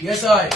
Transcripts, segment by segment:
Yes, I.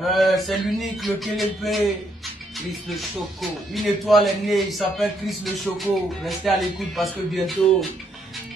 Euh, c'est l'unique, le KLP. Chris le Choco. Une étoile est née, il s'appelle Chris le Choco. Restez à l'écoute parce que bientôt,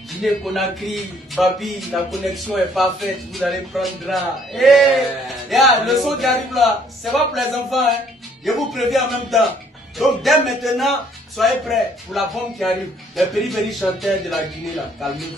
Guinée Conakry, Babi, la connexion est parfaite. Vous allez prendre gras. Hey, yeah, le son qui arrive là, c'est pas pour les enfants. Hein. Je vous préviens en même temps. Donc dès maintenant, soyez prêts pour la bombe qui arrive. Les périphéries chanteurs de la Guinée là, calmez-vous.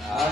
Ah.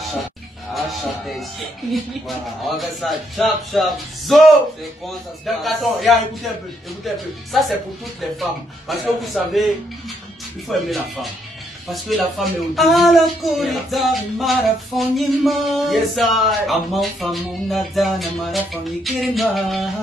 Voilà, on va faire ça. Chap, chap. Zo C'est quoi ça se Donc passe? attends, écoutez un peu, écoutez un peu. Ça c'est pour toutes les femmes. Parce que vous savez, il faut aimer la femme. Parce que la femme est au Alakurita marafonyima Yes, I.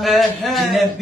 Eh, eh.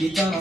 Nitana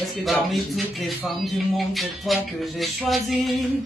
Est-ce que Parmi toutes les femmes du monde c'est toi que j'ai choisi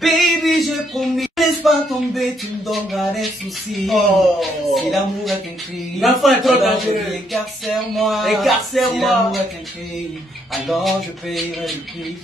Baby j'ai promis Laisse pas tomber tu me donneras des soucis Oh. Si l'amour est un cri L'enfant est trop dangereux. Écarcère-moi Écarcère-moi. Si l'amour est un crime, alors je paierai le prix.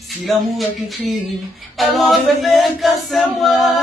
Si l'amour est un crime, alors bébé, écarcère-moi.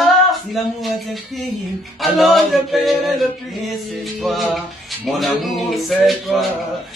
Si l'amour est un crime, Alors je paierai le prix. Et c'est toi, mon amour, c'est toi.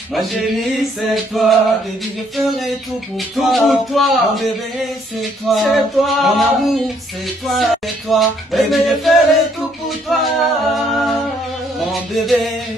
Ma chérie, c'est toi. Baby, je ferai tout pour Tout toi. pour toi. Mon bébé, c'est toi. C'est toi. Mon amour, c'est toi. C'est toi. Bébé, je ferai tout pour toi. Mon bébé,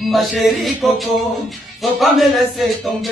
ma chérie Coco, faut pas me laisser tomber.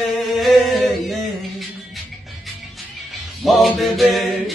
Mon bébé,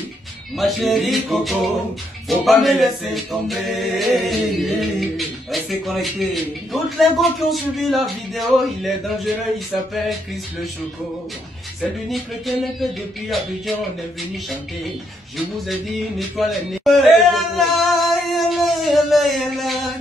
ma chérie Coco, faut pas me laisser tomber. Restez connectés. Toutes les gars qui ont suivi la vidéo, il est dangereux, il s'appelle Chris le Choco. C'est l'unique lequel est fait depuis Abidjan, on est venu chanter. Je vous ai dit, une étoile est née.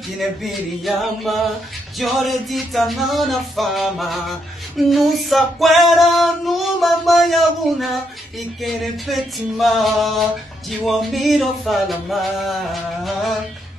Guinea-Biriyama, Joredita nana fama, Nusa kwera, numa mayaguna, Ikere petima, Jiwamiro falama.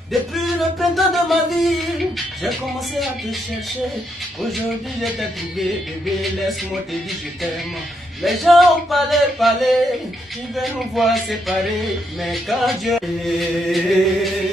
Depuis le printemps de ma vie, j'ai commencé à te chercher. Aujourd'hui, je t'ai trouvé, bébé, laisse-moi te dire je t'aime. Les gens ont parlé, parlé, ils veulent nous voir séparés. Mais quand Dieu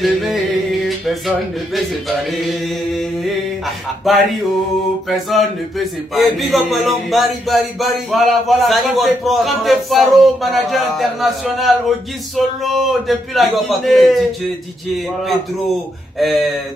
bébé, personne ne peut séparer. Barrio, personne ne peut séparer. Et big up along Bari, Bari, Bari. Voilà, voilà, Salut, on t'es est Faro, manager Voilà. international, Ogui Solo, depuis la Guinée. DJ, DJ Voilà. Pedro, euh,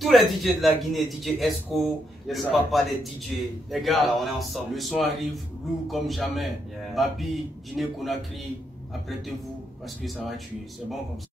tous les DJ de la Guinée, DJ Esco, Yes, le papa des DJ. Les gars, Voilà, on est ensemble. le son arrive lourd comme jamais. Yeah. Babi, Guinée Conakry, apprêtez-vous parce que ça va tuer. C'est bon comme ça.